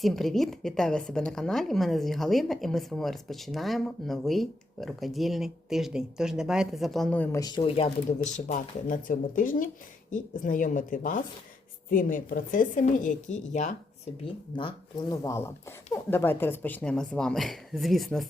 Всім привіт! Вітаю вас себе на каналі. Мене звуть Галина, і ми з вами розпочинаємо новий рукодільний тиждень. Тож давайте заплануємо, що я буду вишивати на цьому тижні, і знайомити вас з цими процесами, які я собі напланувала. Ну, давайте розпочнемо з вами, звісно, з,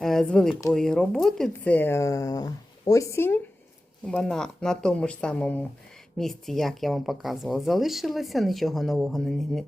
е, великої роботи. Це е, осінь. Вона на тому ж самому місці, як я вам показувала, залишилася. Нічого нового не,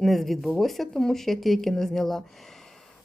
не, відбулося, тому що я тільки не зняла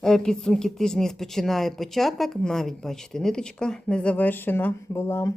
е, підсумки тижня і починає початок. Навіть, бачите, ниточка не завершена була.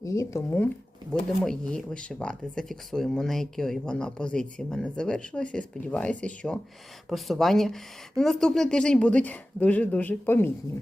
І тому будемо її вишивати. Зафіксуємо, на якій вона позиції в мене завершилася. І сподіваюся, що просування на наступний тиждень будуть дуже-дуже помітні.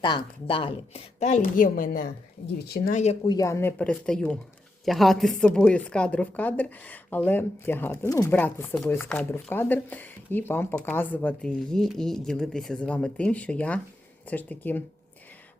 Так, далі. Далі є в мене дівчина, яку я не перестаю тягати з собою з кадру в кадр, але тягати, ну, брати з собою з кадру в кадр і вам показувати її і ділитися з вами тим, що я все ж таки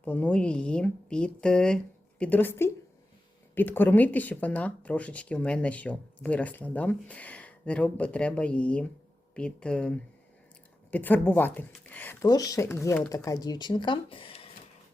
планую її під, підрости, підкормити, щоб вона трошечки в мене що виросла. Да? Треба її під, підфарбувати. Тож є отака дівчинка.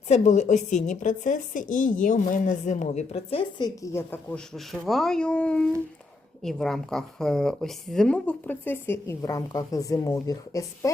Це були осінні процеси, і є у мене зимові процеси, які я також вишиваю і в рамках е, ось зимових процесів, і в рамках зимових СП,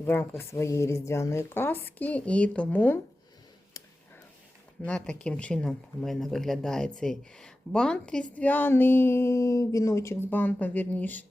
і в рамках своєї різдвяної казки. І тому на таким чином у мене виглядає цей бант різдвяний, віночок з бантом, вірніше.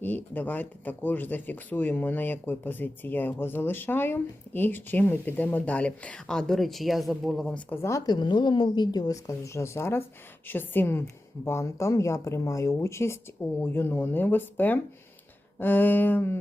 І давайте також зафіксуємо, на якій позиції я його залишаю, і з чим ми підемо далі. А, до речі, я забула вам сказати в минулому відео, скажу вже зараз, що цим бантом я приймаю участь у Юнони ВСП е,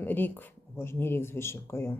рік, не рік з вишивкою.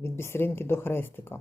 Від бісеринки до хрестика.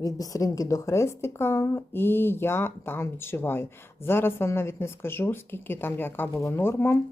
Від бісеринки до хрестика, і я там відшиваю. Зараз вам навіть не скажу, скільки там яка була норма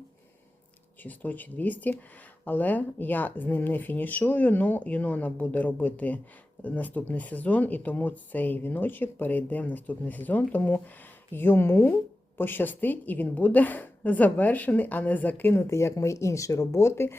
чи 100, чи 200, але я з ним не фінішую, но Юнона буде робити наступний сезон, і тому цей віночок перейде в наступний сезон, тому йому пощастить і він буде завершений, а не закинутий, як мої інші роботи,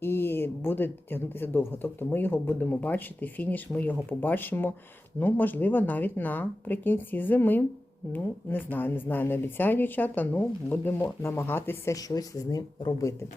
і буде тягнутися довго. Тобто ми його будемо бачити, фініш, ми його побачимо, ну, можливо, навіть наприкінці зими. Ну, не знаю, не знаю, не обіцяю, дівчата, ну будемо намагатися щось з ним робити.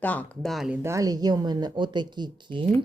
Так, далі. Далі є у мене отакий кінь.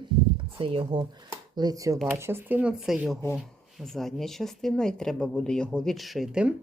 Це його лицьова частина, це його задня частина, і треба буде його відшити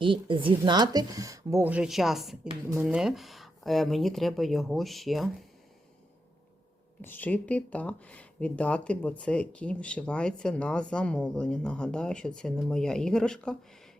і з'єднати, бо вже час мене, е, мені треба його ще зшити та віддати, бо це кінь вишивається на замовлення. Нагадаю, що це не моя іграшка,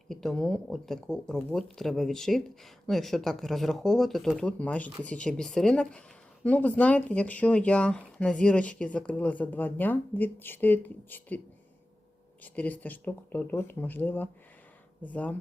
і тому от таку роботу треба відшити. Ну, якщо так розраховувати, то тут майже тисяча бісеринок. Ну, ви знаєте, якщо я на зірочки закрила за два дня 400 штук, то тут, можливо, за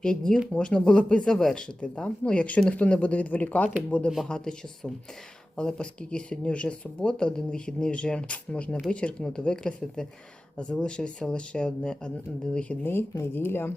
5 днів можна було б і завершити. Да? Ну, якщо ніхто не буде відволікати, буде багато часу. Але оскільки сьогодні вже субота, один вихідний вже можна вичеркнути, викреслити, залишився лише одне, один вихідний, неділя,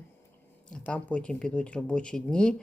а там потім підуть робочі дні.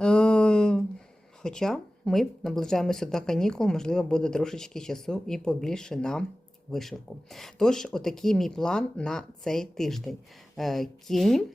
Е, хоча ми наближаємося до канікул, можливо, буде трошечки часу і побільше на вишивку. Тож, отакий мій план на цей тиждень. Е, кінь,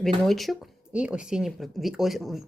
віночок і осінні,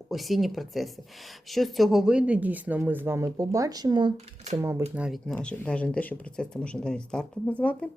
осінні процеси. Що з цього вийде, дійсно, ми з вами побачимо. Це, мабуть, навіть навіть не те, що процес це можна навіть стартом назвати.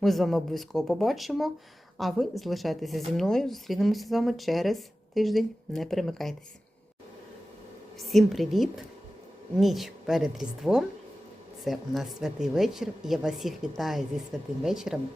Ми з вами обов'язково побачимо. А ви залишайтеся зі мною. Зустрінемося з вами через тиждень. Не перемикайтесь. Всім привіт! Ніч перед Різдвом. Це у нас святий вечір. Я вас всіх вітаю зі святим вечором,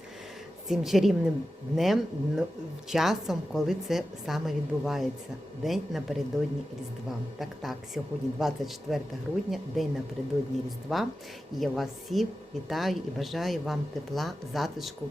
цим чарівним днем, ну, часом, коли це саме відбувається. День напередодні Різдва. Так, так, сьогодні 24 грудня, день напередодні Різдва. І я вас всіх вітаю і бажаю вам тепла, затишку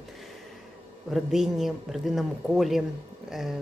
в родині, в родинному колі, е,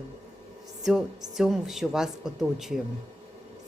всьо- всьому, що вас оточує.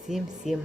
Всім всім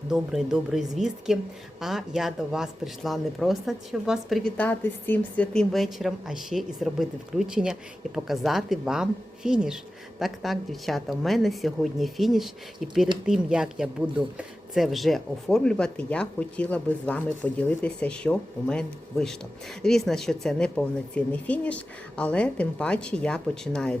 доброї, доброї звістки. А я до вас прийшла не просто, щоб вас привітати з цим святим вечором, а ще і зробити включення і показати вам фініш. Так, так, дівчата, у мене сьогодні фініш, і перед тим як я буду це вже оформлювати, я хотіла би з вами поділитися, що у мене вийшло. Звісно, що це не повноцінний фініш, але тим паче я починаю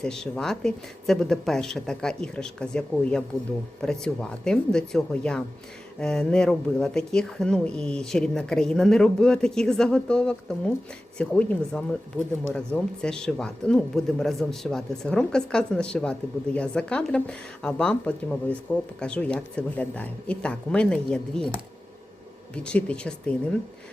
це шивати. Це буде перша така іграшка, з якою я буду працювати. До цього я не робила таких, ну і чарівна країна не робила таких заготовок. Тому сьогодні ми з вами будемо разом це шивати. Ну, будемо разом шивати. Це громко сказано, шивати буду я за кадром, а вам потім обов'язково покажу, як це виглядає. І так, у мене є дві відшиті частини.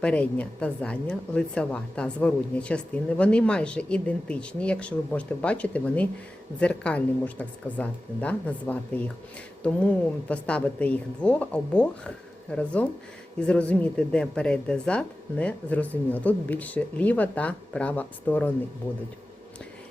Передня та задня, лицева та зворотня частини. Вони майже ідентичні. Якщо ви можете бачити, вони дзеркальні, можна так сказати, да? назвати їх. Тому поставити їх двох обох разом і зрозуміти, де перед, де зад, не зрозуміло. Тут більше ліва та права сторони будуть.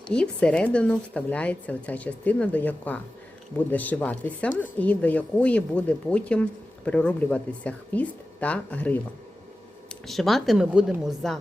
І всередину вставляється оця частина, до яка буде шиватися, і до якої буде потім перероблюватися хвіст та грива. Шивати ми будемо за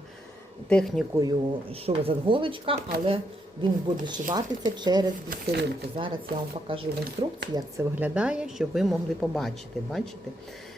технікою шов-задголочка, але він буде шиватися через бісеринку. Зараз я вам покажу в інструкції, як це виглядає, щоб ви могли побачити. Бачите?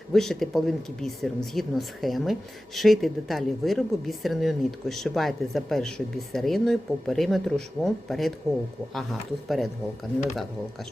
Вишити полинки бісером згідно схеми, шити деталі виробу бісерною ниткою. Шивайте за першою бісериною по периметру швом вперед голку. Ага, тут вперед голка, не назад голка.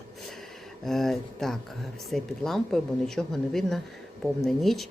Е, так, все під лампою, бо нічого не видно, повна ніч.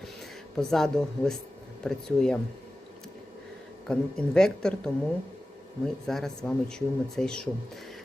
Позаду працює інвектор, тому ми зараз з вами чуємо цей шум.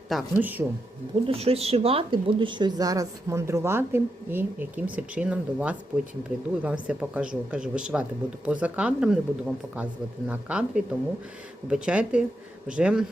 Так, ну що, буду щось шивати, буду щось зараз мандрувати і якимось чином до вас потім прийду і вам все покажу. Кажу, вишивати буду поза кадром, не буду вам показувати на кадрі, тому вибачайте, вже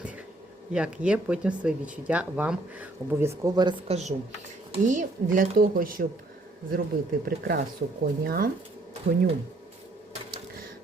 як є, потім свої відчуття вам обов'язково розкажу. І для того, щоб зробити прикрасу коня, коню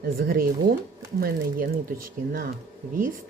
з гриву. У мене є ниточки на хвіст,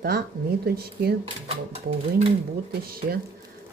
та ниточки повинні бути ще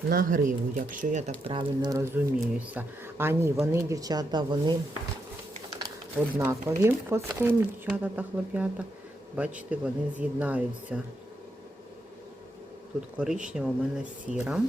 на гриву, якщо я так правильно розуміюся. А ні, вони, дівчата, вони однакові по схемі, дівчата та хлоп'ята. Бачите, вони з'єднаються. Тут коричнева, у мене сіра.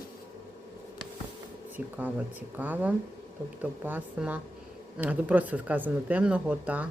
Цікаво, цікаво. Тобто пасма. Тут просто сказано темного та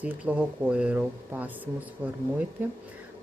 світлого кольору. Пасму сформуйте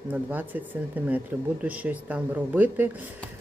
на 20 см. Буду щось там робити,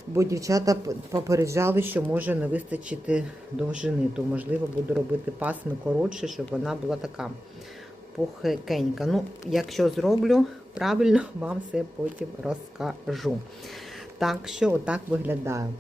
бо дівчата попереджали, що може не вистачити довжини. То, можливо, буду робити пасми коротше, щоб вона була така пухенька. Ну, якщо зроблю правильно, вам все потім розкажу. Так що, отак виглядає.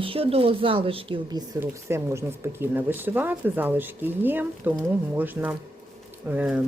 Щодо залишків бісеру, все можна спокійно вишивати, залишки є, тому можна. Е,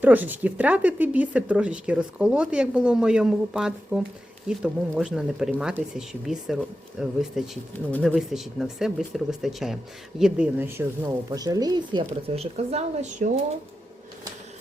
Трошечки втратити бісер, трошечки розколоти, як було в моєму випадку. І тому можна не перейматися, що бісеру вистачить, ну, не вистачить на все, бісеру вистачає. Єдине, що знову пожаліюсь, я про це вже казала, що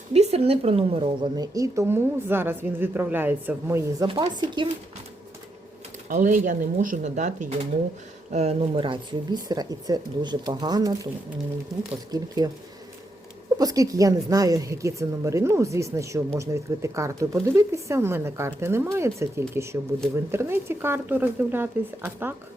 бісер не пронумерований. І тому зараз він відправляється в мої запасики, але я не можу надати йому е, нумерацію бісера, і це дуже погано, тому, ну, оскільки. Оскільки я не знаю, які це номери. Ну, звісно, що можна відкрити карту і подивитися. У мене карти немає, це тільки що буде в інтернеті карту роздивлятись. А так,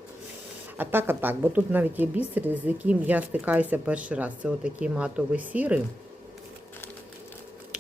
а так, а так. Бо тут навіть є бісери, з яким я стикаюся перший раз. Це отакий матовий сірий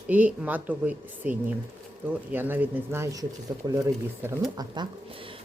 і матовий синій. То я навіть не знаю, що це за кольори бісера. Ну, а так.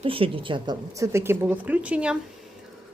Ну що, дівчата, це таке було включення.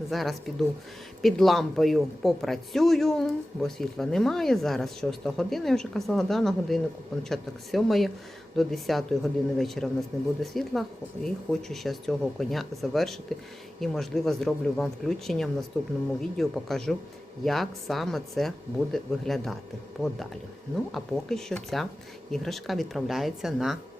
Зараз піду під лампою попрацюю, бо світла немає. Зараз 6 година, я вже казала, да, на годиннику, початок 7 до 10 години вечора в нас не буде світла. І хочу зараз цього коня завершити. І, можливо, зроблю вам включення в наступному відео, покажу, як саме це буде виглядати подалі. Ну, а поки що ця іграшка відправляється на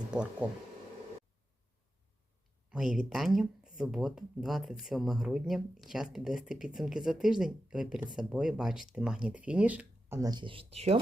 зборку. Мої вітання субота, 27 грудня, час підвести підсумки за тиждень. Ви перед собою бачите магніт фініш. А значить, що?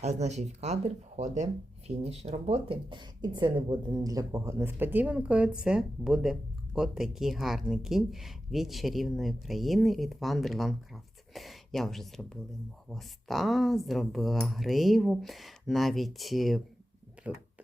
А значить, в кадр входить фініш роботи. І це не буде ні для кого несподіванкою, це буде отакий гарний кінь від чарівної країни від Wonderland Crafts. Я вже зробила йому хвоста, зробила гриву, навіть е,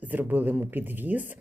зробила йому підвіз,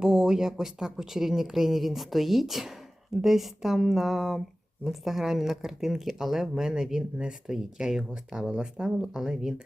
бо якось так у чарівній країні він стоїть десь там на, в інстаграмі на картинці, але в мене він не стоїть. Я його ставила, ставила, але він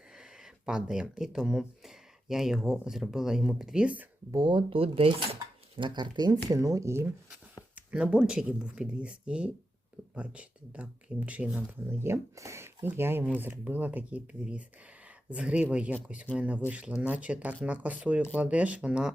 падає. І тому я його зробила йому підвіз, бо тут десь на картинці, ну і наборчики був підвіз. І бачите, таким чином воно є. І я йому зробила такий підвіз. З гривою якось в мене вийшло, наче так на косою кладеш, вона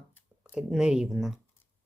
нерівна.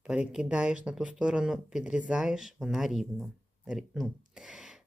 Перекидаєш на ту сторону, підрізаєш, вона рівна. Ну,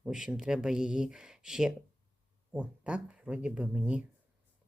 в общем, треба її ще. О, так, вроді би мені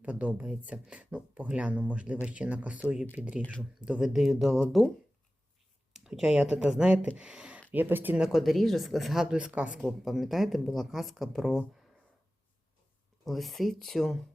подобається. Ну, погляну, можливо, ще на косою підріжу. Доведу до ладу. Хоча я тут, знаєте, я постійно коли ріжу, згадую сказку. Пам'ятаєте, була казка про лисицю,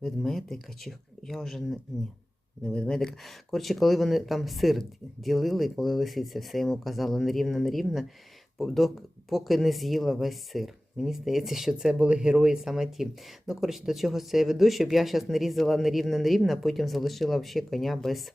ведмедика, чи я вже не. Ні, не ведмедика. Коротше, коли вони там сир ділили, коли лисиця все йому казала нерівна, по- поки не з'їла весь сир. Мені здається, що це були герої саме ті. Ну, коротше, до чого це я веду, щоб я зараз не різала нерівно, нерівно, а потім залишила взагалі коня без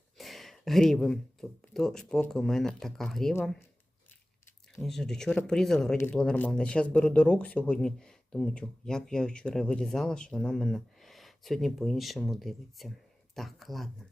гріви. Тобто, поки у мене така гріва. Я ж вчора порізала, вроді було нормально. Зараз беру до рук сьогодні, тому як я вчора вирізала, що вона мене сьогодні по-іншому дивиться. Так, ладно.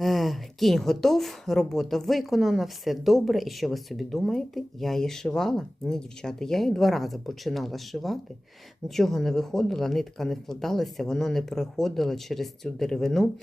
Е, кінь готов, робота виконана, все добре. І що ви собі думаєте? Я її шивала? Ні, дівчата, я її два рази починала шивати, нічого не виходило, нитка не вкладалася, воно не проходило через цю деревину.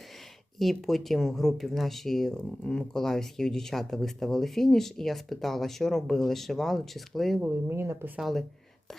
І потім в групі в нашій Миколаївській дівчата виставили фініш, і я спитала, що робили, шивали чи склеювали. І мені написали, та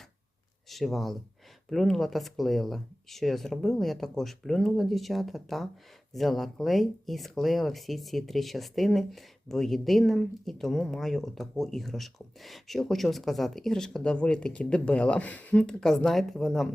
шивали. Плюнула та склеїла. Що я зробила? Я також плюнула дівчата та взяла клей і склеїла всі ці три частини воєдине, і тому маю отаку іграшку. Що хочу сказати, іграшка доволі таки дебела. Така, знаєте, вона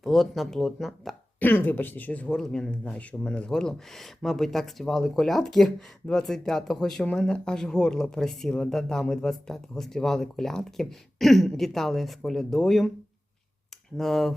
плотна-плотна. Вибачте, щось з горлом, я не знаю, що в мене з горлом. Мабуть, так співали колядки 25-го, що в мене аж горло просіло. Да-да, ми 25-го співали колядки, вітали з колядою.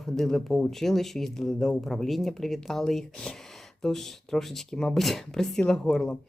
Ходили по училищу, їздили до управління, привітали їх. Тож трошечки, мабуть, просіло горло.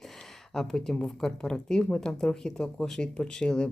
А потім був корпоратив, ми там трохи також відпочили.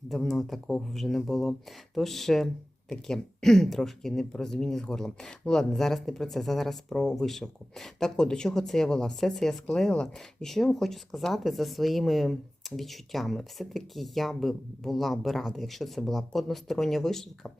Давно такого вже не було. Тож е, таке трошки непорозуміння з горлом. Ну ладно, зараз не про це, зараз про вишивку. Так от, до чого це я вела? Все це я склеїла. І що я вам хочу сказати за своїми відчуттями? Все-таки я би була би рада, якщо це була б одностороння вишивка.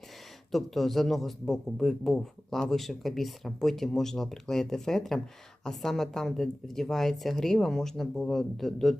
Тобто, з одного з боку була вишивка бісером, потім можна приклеїти фетром, а саме там, де вдівається грива, можна було до- до-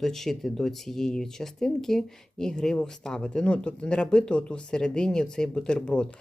до цієї частинки і гриву вставити. Ну, тобто не робити оту всередині цей бутерброд.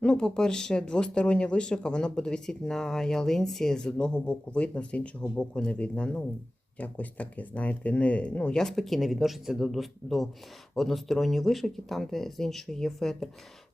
Ну, по-перше, двостороння вишивка, вона буде висіти на ялинці, з одного боку видно, з іншого боку не видно. Ну, якось таке, знаєте, не, ну, я спокійно відношуся до, до, до односторонньої вишивки, там, де з іншої є фетр.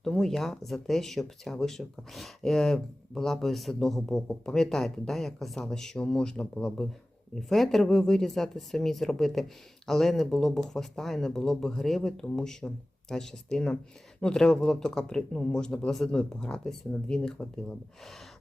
Тому я за те, щоб ця вишивка е, була б з одного боку. Пам'ятаєте, да, я казала, що можна було б і фетр ви вирізати самі зробити, але не було б хвоста і не було б гриви, тому що та частина, ну, треба було б при- ну, можна було з одною погратися, на дві не хватило б.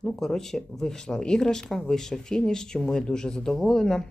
Ну, коротше, вийшла іграшка, вийшов фініш, чому я дуже задоволена.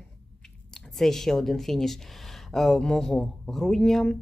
Це ще один фініш е, мого грудня,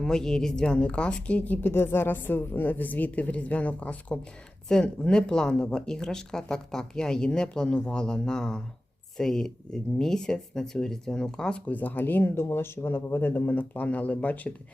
моєї різдвяної казки, який піде зараз в в різдвяну казку. Це непланова іграшка. Так, так, я її не планувала на цей місяць, на цю різдвяну казку. І взагалі не думала, що вона попаде до мене в плани, але бачите,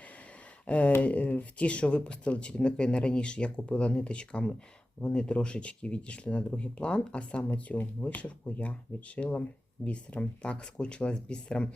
е, е, в ті, що випустили чарівники на раніше, я купила ниточками. Вони трошечки відійшли на другий план, а саме цю вишивку я відшила бісером. Так, скучила з бісером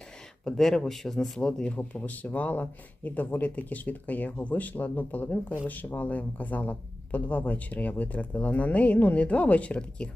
по дереву, що з насолоду його повишивала. І доволі таки швидко я його вишила. Одну половинку я вишивала, я вам казала, по два вечори я витратила на неї. Ну, не два вечора таких,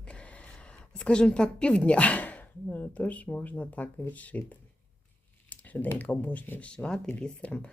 скажімо так, півдня. Тож можна так відшити. Швиденько обожнюю вишивати бісером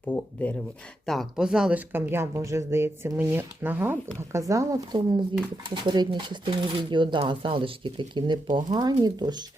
по дереву. Так, по залишкам я вже, здається, мені нагадувала, казала в тому в попередній частині відео. Да, залишки такі непогані, тож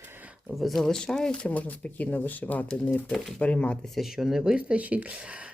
залишаються, можна спокійно вишивати, не перейматися, що не вистачить.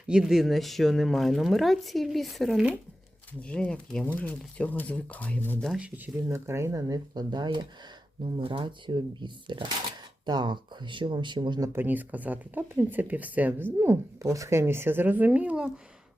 Єдине, що немає нумерації бісера, ну, Вже як є, ми вже до цього звикаємо, да? що чарівна країна не вкладає нумерацію бісера. Так, що вам ще можна по ній сказати? Та, в принципі, все. Ну, по схемі все зрозуміло.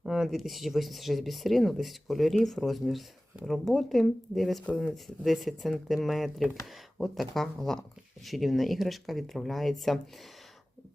Е, 2086 бісерин, 10 кольорів, розмір роботи 9,5-10 см. От така чарівна іграшка відправляється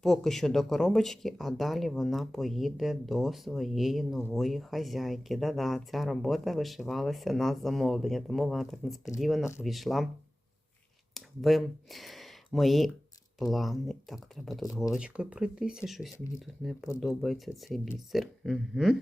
поки що до коробочки, а далі вона поїде до своєї нової хазяйки. Да-да, ця робота вишивалася на замовлення, тому вона так несподівано увійшла в мої плани. Так, треба тут голочкою пройтися. Щось мені тут не подобається цей бісер. Угу.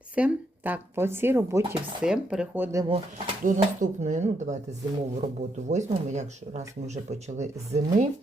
Все. Так, по цій роботі все. Переходимо до наступної. Ну, давайте зимову роботу візьмемо. Якщо раз ми вже почали з зими,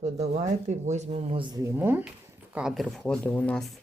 то давайте візьмемо зиму. В кадр входить у нас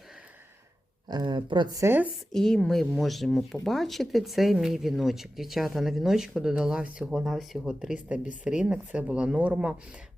е, процес, і ми можемо побачити це мій віночок. Дівчата, на віночку додала всього-навсього 300 бісеринок. Це була норма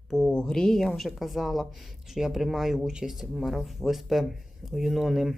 по грі, я вже казала, що я приймаю участь в мараф в СП у Юнони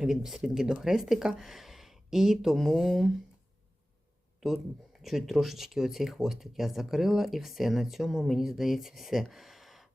від бісеринки до хрестика. І тому тут чуть трошечки оцей хвостик я закрила і все. На цьому, мені здається, все.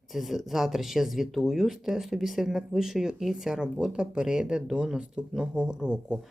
Це завтра ще звітую собі сильник вишию, і ця робота перейде до наступного року.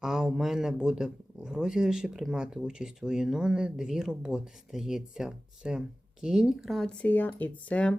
А у мене буде в розіграші приймати участь у Юнони дві роботи, здається. Це кінь Грація і це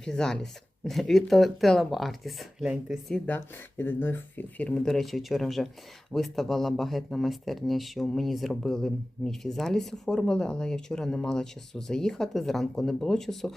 фізаліс. Від Телабо Артіс. Гляньте всі, да? від одної фірми. До речі, вчора вже виставила багетна майстерня, що мені зробили мій фізаліс, оформили, але я вчора не мала часу заїхати. Зранку не було часу,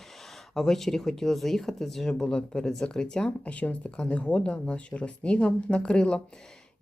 а ввечері хотіла заїхати, вже було перед закриттям, а ще у нас така негода, нас вчора снігом накрила.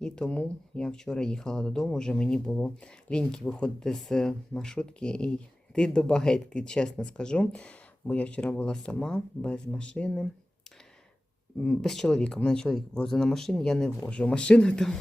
І тому я вчора їхала додому, вже мені було ліньки виходити з маршрутки і йти до багетки, чесно скажу. Бо я вчора була сама, без машини, без чоловіка. Мене чоловік возив на машині, я не вожу машину, тому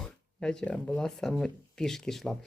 я вчора була саме пішки йшла.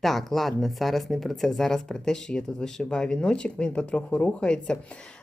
Так, ладно, зараз не про це. Зараз про те, що я тут вишиваю віночок, він потроху рухається.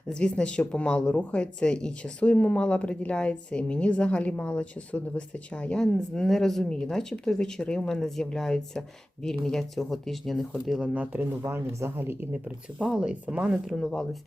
Звісно, що помалу рухається, і часу йому мало приділяється, і мені взагалі мало часу не вистачає. Я не, розумію, начебто вечори у мене з'являються вільні. Я цього тижня не ходила на тренування взагалі і не працювала, і сама не тренувалась,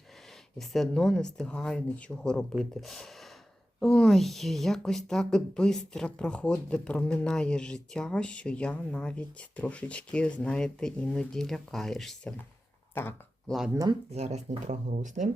і все одно не встигаю нічого робити. Ой, якось так швидко проходить, проминає життя, що я навіть трошечки, знаєте, іноді лякаєшся. Так, ладно, зараз не прогрузнем.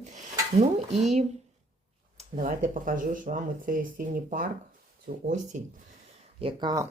Ну і давайте покажу ж вам оцей осінній парк, цю осінь, яка,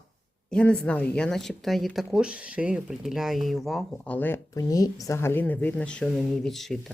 я не знаю, я начебто її також шию, приділяю їй увагу, але по ній взагалі не видно, що на ній відшито.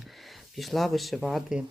Пішла вишивати.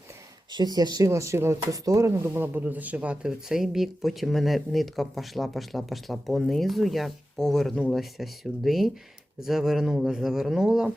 Щось я шила, шила в цю сторону, думала, буду зашивати у цей бік. Потім мене нитка пішла, пішла, пішла по низу. Я повернулася сюди, завернула, завернула.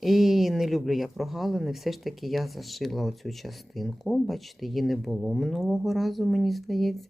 І не люблю я прогалини. Все ж таки я зашила оцю частинку. Бачите, її не було минулого разу, мені здається.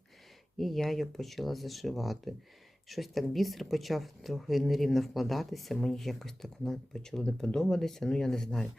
І я її почала зашивати. Щось так бісер почав трохи нерівно вкладатися. Мені якось так воно почало не подобатися, ну я не знаю.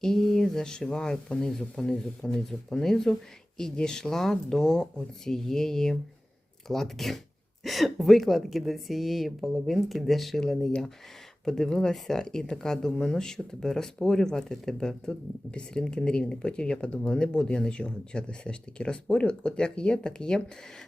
І зашиваю понизу, понизу, понизу, понизу. І дійшла до оцієї кладки, викладки до цієї половинки, де шила не я. Подивилася і така думаю, ну що тебе розпорювати тебе? Тут бісеринки нерівні. Потім я подумала, не буду я нічого дівчата, все ж таки розпорювати. От як є, так є.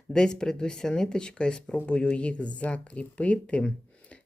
Десь прийдуся ниточка і спробую їх закріпити,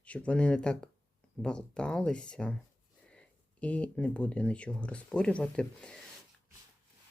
щоб вони не так болталися. І не буду я нічого розпорювати.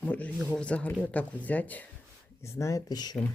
Можу його взагалі отак от взяти. І знаєте, що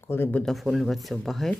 коли буде оформлюватися в багет,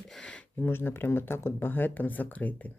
і можна прямо так от багетом закрити.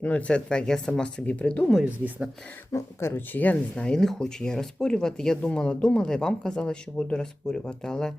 Ну, це так, я сама собі придумаю, звісно. Ну, коротше, я не знаю, не хочу я розпорювати. Я думала, думала, і вам казала, що буду розпорювати, але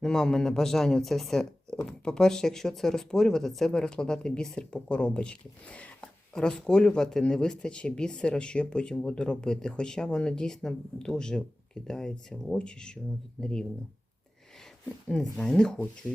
нема в мене бажання це все. По-перше, якщо це розпорювати, це би розкладати бісер по коробочці. Розколювати не вистачить бісера, що я потім буду робити. Хоча воно дійсно дуже кидається в очі, що воно тут нерівно. Не знаю, не хочу.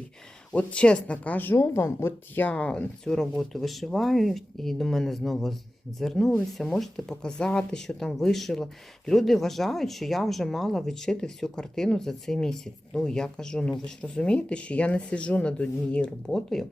От чесно кажу вам, от я цю роботу вишиваю, і до мене знову звернулися. Можете показати, що там вишила. Люди вважають, що я вже мала відшити всю картину за цей місяць. Ну, я кажу, ну ви ж розумієте, що я не сиджу над однією роботою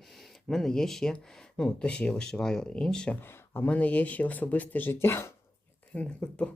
в мене є ще, ну, то ще я вишиваю інше, а в мене є ще особисте життя, яке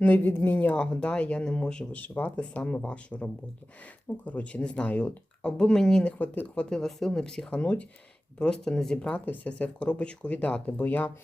не відміняв. Да? Я не можу вишивати саме вашу роботу. Ну, коротше, не знаю. От, аби мені не хвати, хватило сил не психануть, просто не зібрати все це в коробочку віддати. Бо я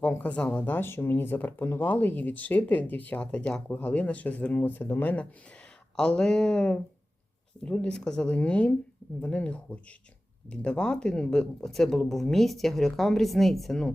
вам казала, да, що мені запропонували її відшити, дівчата. Дякую, Галина, що звернулася до мене. Але люди сказали ні, вони не хочуть віддавати. Ну, Це було б в місті. Я говорю, яка вам різниця? Ну,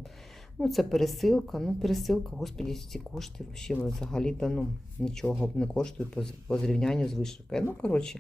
ну це пересилка. Ну, пересилка, господі, ці кошти взагалі взагалі-то ну, нічого не коштує по, по зрівнянню з вишивкою. Ну, коротше,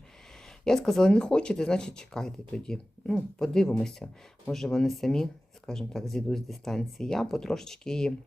я сказала, не хочете, значить чекайте тоді. Ну, подивимося. Може, вони самі, скажімо так, зійдуть з дистанції. Я потрошечки її.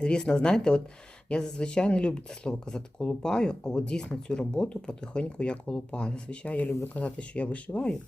Звісно, знаєте, от я зазвичай не люблю це слово казати колупаю, а от дійсно цю роботу потихеньку я колупаю. Зазвичай я люблю казати, що я вишиваю,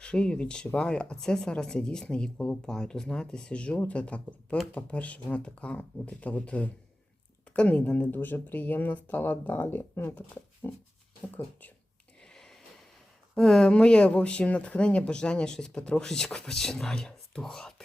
шию, відшиваю, а це зараз я дійсно її колупаю. То знаєте, сижу, це так, по-перше, вона така, от, та от е, тканина не дуже приємна стала далі. Ну, така, ну, ну, коротше. Е, Моє, в общем, натхнення, бажання щось потрошечку починає стухати.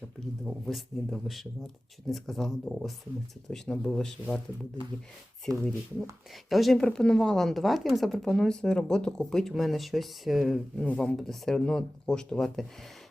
Хоча б і до весни довишивати. Чуть не сказала до осені. Це точно би вишивати буду її цілий рік. Ну, я вже їм пропонувала, ну давайте я вам запропоную свою роботу купити. У мене щось, е, ну, вам буде все одно коштувати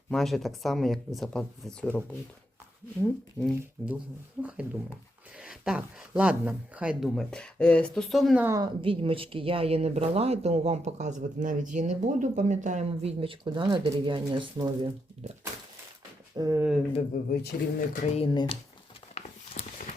майже так само, як ви заплатите за цю роботу. Ні, думаю. Ну, хай думаю. Так, ладно, хай думає. Е, Стосовно відьмочки, я її не брала, тому вам показувати навіть її не буду. Пам'ятаємо відьмочку да, на дерев'яній основі чарівної країни.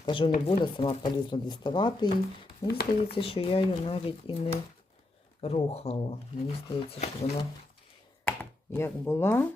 Кажу, не буду, сама полізла діставати її. Мені здається, що я її навіть і не рухала. Мені здається, що вона як була,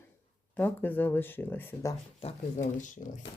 так і залишилася. Да, так і залишилася.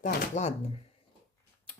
Так, ладно.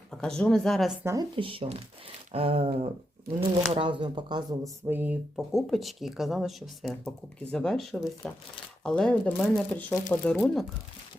Покажу ми зараз, знаєте що? Минулого разу я показувала свої покупочки і казала, що все, покупки завершилися. Але до мене прийшов подарунок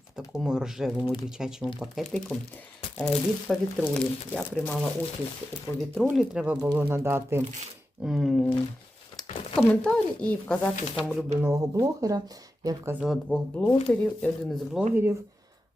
в такому рожевому дівчачому пакетику е, від повітрулі. Я приймала участь у повітрулі, треба було надати коментар і вказати там улюбленого блогера. Я вказала двох блогерів, і один із блогерів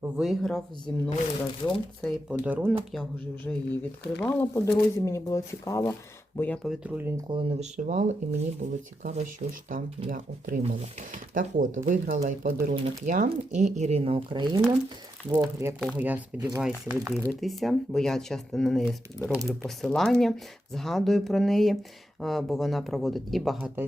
виграв зі мною разом цей подарунок. Я вже вже її відкривала по дорозі, мені було цікаво, бо я повітрулю ніколи не вишивала, і мені було цікаво, що ж там я отримала. Так от, виграла і подарунок я, і Ірина Україна, блогер, якого я сподіваюся, ви дивитеся, бо я часто на неї роблю посилання, згадую про неї, е, бо вона проводить і багато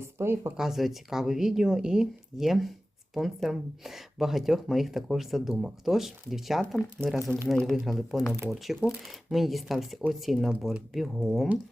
СП, і показує цікаве відео, і є спонсором багатьох моїх також задумок. Тож, дівчата, ми разом з нею виграли по наборчику. Мені дістався оцей набор бігом.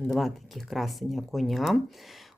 Два таких красення коня.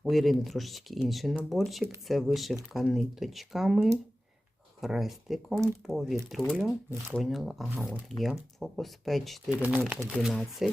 У Ірини трошечки інший наборчик. Це вишивка ниточками, хрестиком по вітрулю. Не поняла. Ага, от є фокус P4011.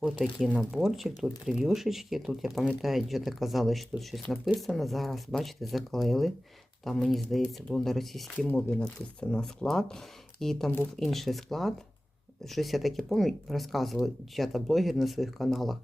Отакий наборчик, тут прев'юшечки. Тут я пам'ятаю, що казала, що тут щось написано. Зараз, бачите, заклеїли. Там, мені здається, було на російській мові написано склад. І там був інший склад. Щось я таке пам'ятаю, розказувала дівчата блогер на своїх каналах.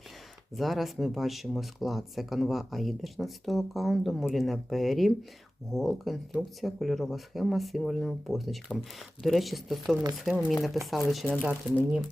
Зараз ми бачимо склад. Це канва Аїда 16 аккаунту, Моліна Пері, голка, інструкція, кольорова схема з символьними позначками. До речі, стосовно схеми, мені написали, чи надати мені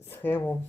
схему.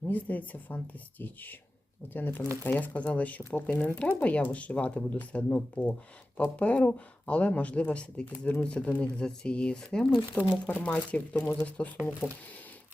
Мені здається, фантастич. От я не пам'ятаю, я сказала, що поки не треба, я вишивати буду все одно по паперу, але можливо все-таки звернутися до них за цією схемою в тому форматі, в тому застосунку.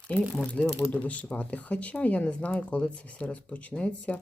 І, можливо, буду вишивати. Хоча я не знаю, коли це все розпочнеться.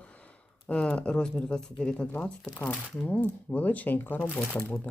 Е, Розмір 29 на 20 така ну, величенька робота буде.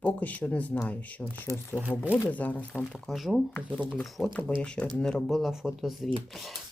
Поки що не знаю, що, що з цього буде. Зараз вам покажу. Зроблю фото, бо я ще не робила фотозвіт.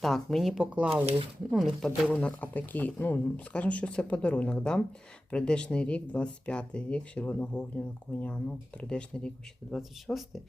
Так, мені поклали, ну, не подарунок, а такий, ну, скажімо, що це подарунок, да? Прийдешний рік, 25-й рік, червоного огняного коня. Ну, прийдешний рік, ще 26-й.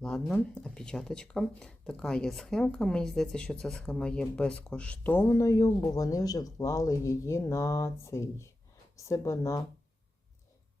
Ладно, опечаточка. Така є схемка. Мені здається, що ця схема є безкоштовною, бо вони вже вклали її на цей в себе на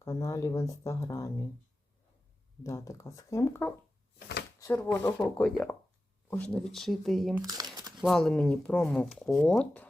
каналі в інстаграмі. Да, така схемка червоного коня. Можна відшити її. Вклали мені промокод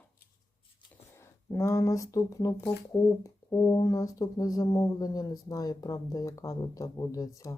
на наступну покупку. Наступне замовлення. Не знаю, правда, яка тут буде ця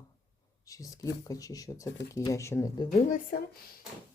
чи скріпка, чи що це таке, я ще не дивилася.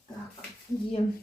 Так, є.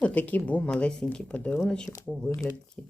Отакий був малесенький подаруночок у вигляді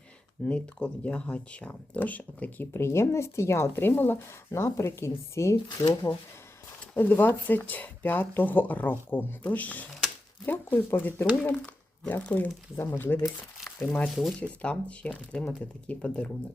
нитковдягача. Тож, отакі приємності я отримала наприкінці цього 25-го року. Тож, дякую повітрулям, дякую за можливість приймати участь та ще отримати такий подарунок.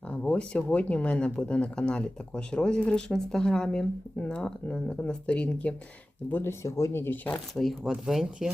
А Ось сьогодні в мене буде на каналі також розіграш в інстаграмі на, на, на, на сторінці. І буду сьогодні дівчат своїх в адвенті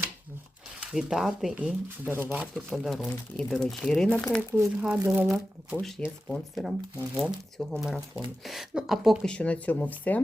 вітати і дарувати подарунки. І, до речі, Ірина, про яку я згадувала, також є спонсором мого цього марафону. Ну, а поки що на цьому все.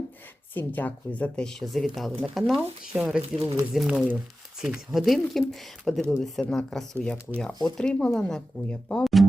Всім дякую за те, що завітали на канал, що розділили зі мною ці годинки, подивилися на красу, яку я отримала, на яку я пав.